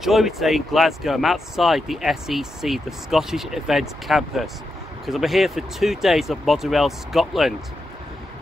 join me today in Glasgow. I'm outside the SEC, the Scottish Events Campus, because I'm here for two days of Model Scotland.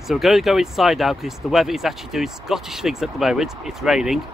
So we're going to go inside now because the weather is actually doing Scottish things at the moment. It's raining.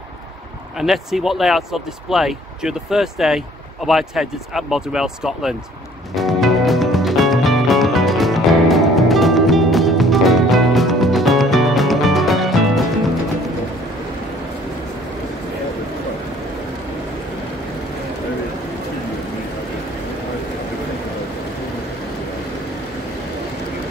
And let's see what layouts on display during the first day of my attendance at Model Scotland.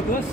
Douglas?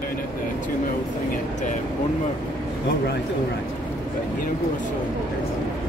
down at the two mil thing at uh, Bournemouth. All right, all right. But a year ago or so,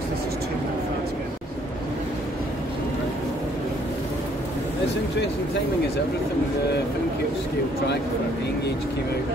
this is two mil flats again. It's interesting timing is everything. The Fincale scale track for the N gauge came out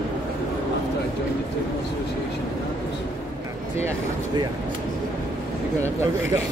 after I joined the Technical Association. Yeah, yeah. You're going to have that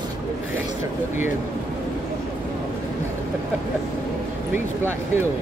Stuck at the end. Means Black Hill.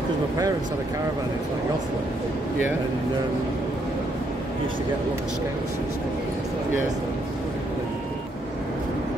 Because my parents had a caravan in Llangollen. Yeah. And um, used to get a lot of scouts and stuff. Yeah.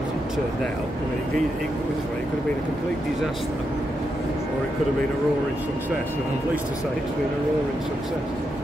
As it turned out, I mean, it, it, it, was, it could have been a complete disaster or it could have been a roaring success. And I'm pleased to say it's been a roaring success.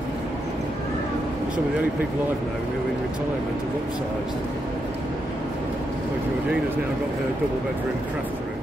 Some of the only people I've known who in retirement have upsized. So Georgina's now got her double bedroom craft room.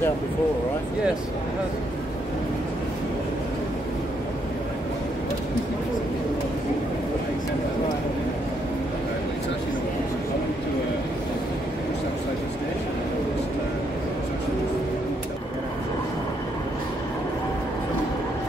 down before, right? Yes. It's actually not to a Southside station.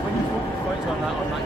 When you took points on that, on that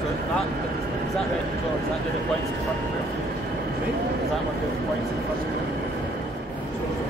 So that, is that right as well? Is that the points in front of you? Is that one the points in front of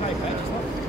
you? It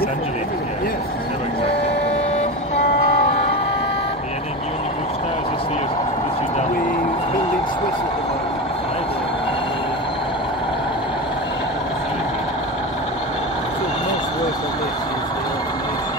Essentially, yeah. Yes. Never exactly. And then you only move stairs, you see as, as you down. We building Swiss at the moment. So the most work on this is the automation.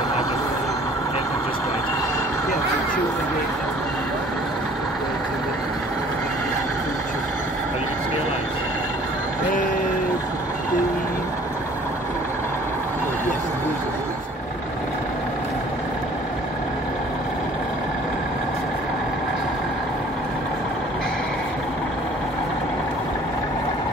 And I just, get them just right. Yeah, so tuning it. But you can scale lines.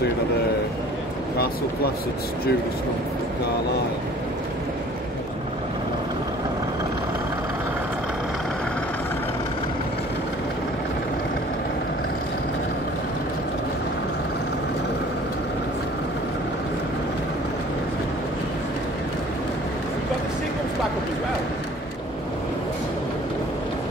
Seen at a Castle Placid Judas from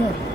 Uh,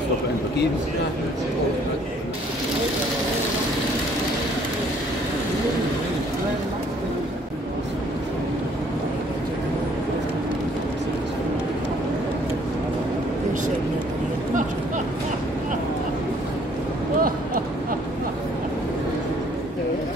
couldn't you?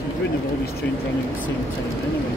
You're doing all these trains running at the same time anyway.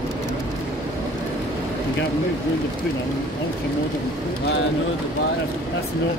You got moved going to put on ultra modern. I know the back. That's, that's not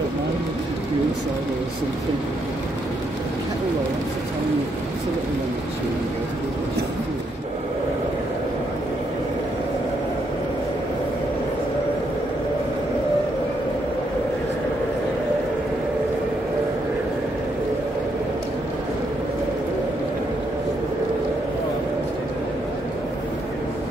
at mine, the inside or something. Kettle roll, that's a tiny, it's a little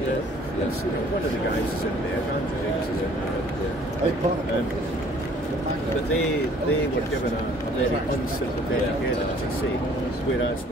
Yeah. Yes. One of the guys is in there, Higgs is in there. But they they were given a, a very unsympathetic edit to say, whereas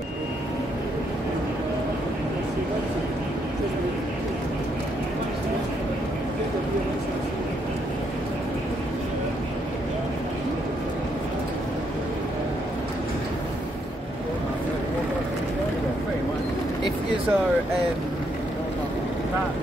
If you are um, I'm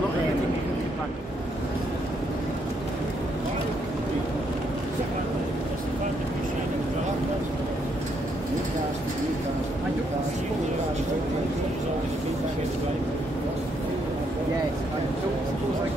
not anything. yes, I don't suppose I can catch up with with you back.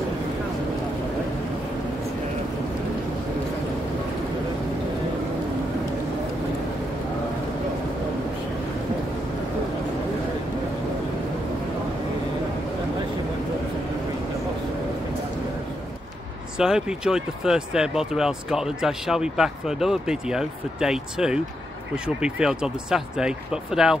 So I hope you enjoyed the first day of Model Rail Scotland. I shall be back for another video for day two, which will be filmed on the Saturday. But for now,